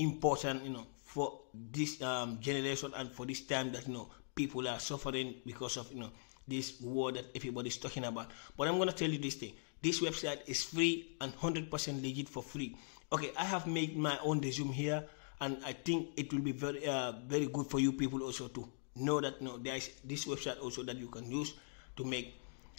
important you know for this um, generation and for this time that you know people are suffering because of you know this war that everybody's talking about. But i'm going to tell you this thing. This website is free and 100% legit for free. Okay i have made my own resume here and i think it will be very uh, very good for you people also to know that you know there is this website also that you can use to make.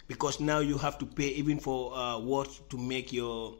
Because now you have to pay even for uh, words to make your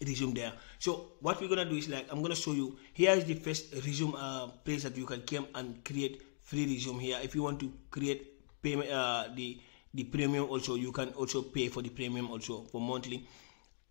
resume there. So what we're gonna do is like i'm gonna show you here is the first resume uh, place that you can come and create free resume here. If you want to create payment uh, the the premium also you can also pay for the premium also for monthly.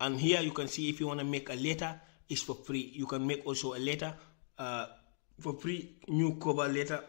And here you can see if you want to make a letter it's for free. You can make also a letter uh, for free new cover letter.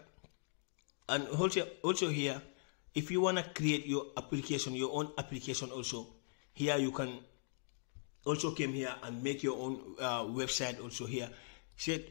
And also also here if you want to create your application your own application also here you can also came here and make your own uh, website also here. Said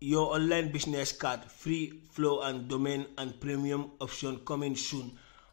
your online business card free flow and domain and premium option coming soon.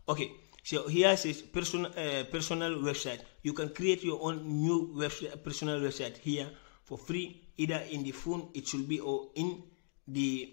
Okay so here says personal uh, personal website. You can create your own new website personal website here for free either in the phone it should be or in the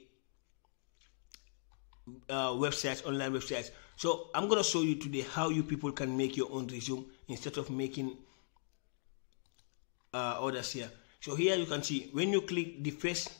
uh, websites online websites. So i'm going to show you today how you people can make your own resume instead of making uh, orders here. So here you can see when you click the first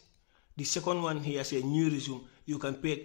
the second one here say new resume you can pay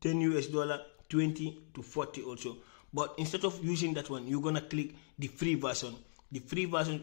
10 us dollar 20 to 40 also. But instead of using that one you're gonna click the free version. The free version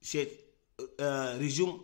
said uh, resume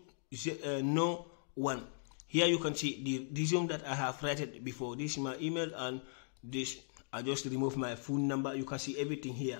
uh, no one. Here you can see the resume that i have written before. This is my email and this i just remove my phone number. You can see everything here.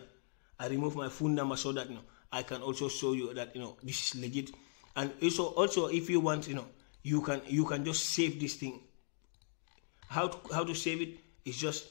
I remove my phone number so that know I can also show you that you know this is legit. And also also if you want you know you can you can just save this thing. How to, how to save it is just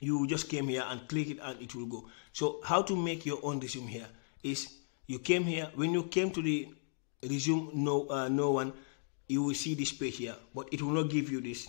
you just came here and click it and it will go. So how to make your own resume here is you came here. When you came to the resume no uh, no one you will see this page here but it will not give you this.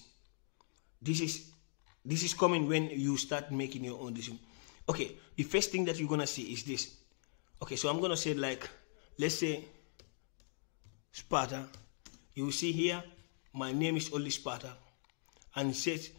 This is this is coming when you start making your own resume. Okay the first thing that you're gonna see is this okay so i'm gonna say like let's say sparta. You will see here my name is only sparta. And it says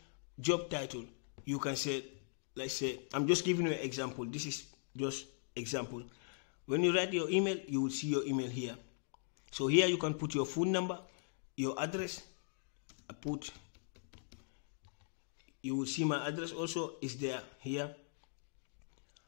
job title. You can say let's say i'm just giving you an example. This is just example. When you write your email you will see your email here. So here you can put your phone number your address. I put you will see my address also is there here.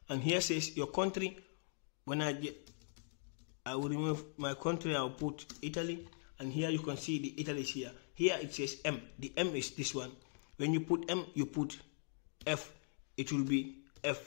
And here says your country when I get I will remove my country I'll put Italy and here you can see the Italy is here. Here it says M. The M is this one. When you put M you put F. It will be F.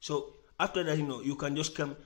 So after that you know you can just come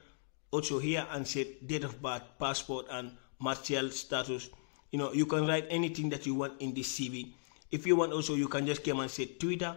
also here and set date of birth passport and marital status. You know you can write anything that you want in this CV if you want also you can just come and say Twitter.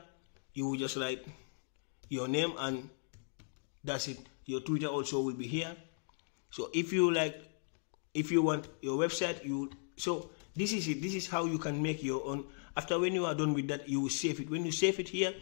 You will just write your name and that's it your twitter also will be here so if you like if you want your website you so this is it this is how you can make your own after when you are done with that you will save it when you save it here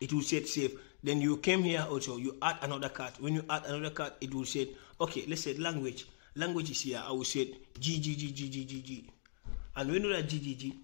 it will say save then you came here also you add another card when you add another card it will say okay let's say language language is here i will say g g g g g g g and when you write g g g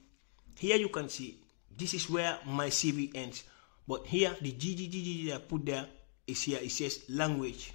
here you can see this is where my cv ends but here the g g g g i put there is here it says language.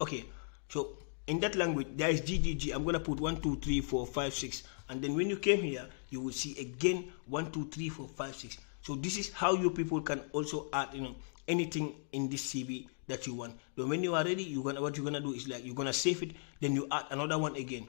Okay so in that language there is ggg i'm gonna put one two three four five six. And then when you came here you will see again one two three four five six. So this is how you people can also add you know anything in this cv that you want. Then when you are ready you gonna what you're gonna do is like you're gonna save it then you add another one again.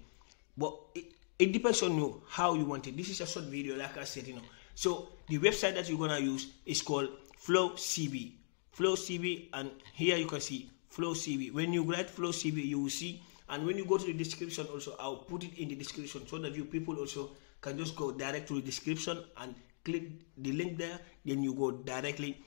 But it, it depends on you how you want it. This is a short video like i said you know. So the website that you're gonna use is called flow cv flow cv and here you can see flow cv when you write flow cv you will see and when you go to the description also i'll put it in the description so that you people also can just go direct to the description and click the link there. Then you go directly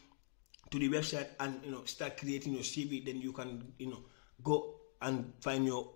to the website and you know start creating your cv then you can you know go and find your